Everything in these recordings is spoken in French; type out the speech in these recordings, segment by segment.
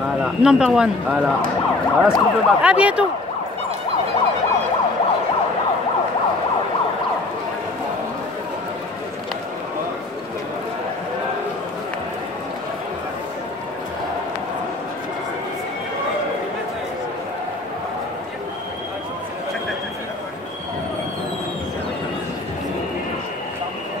Voilà. Number one. Voilà. Voilà ce qu'on veut maintenant. À bientôt.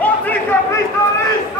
Anticapitaliste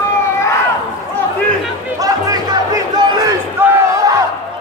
Anti Anticapitaliste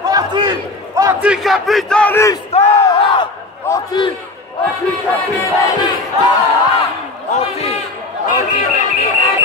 Anti Anticapitaliste! Anti Anticapitaliste! Anti Anticapitaliste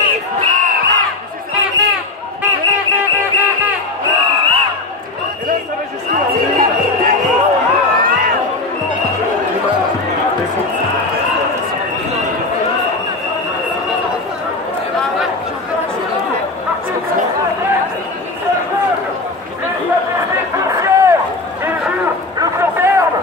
le court terme,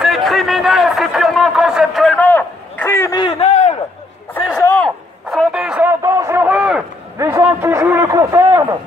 c'est criminel, c'est purement conceptuellement criminel. Ces gens sont des gens dangereux, les gens qui jouent le court terme.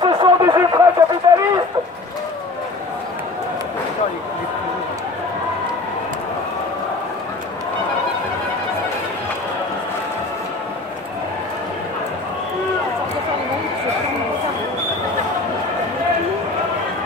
Ce sont des ultra-capitalistes.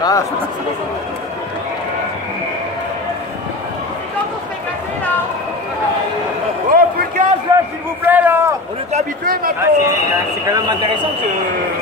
Ah. Ah, c'est quand même intéressant que.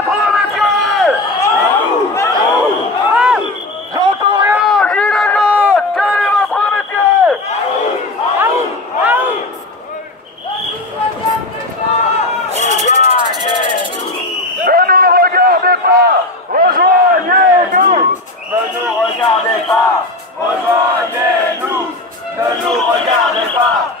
rejoignez-nous, ne nous regardez pas.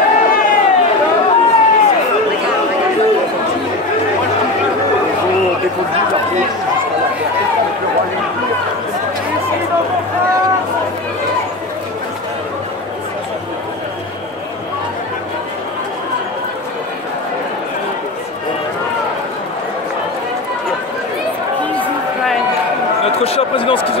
Notre cher président schizophrène.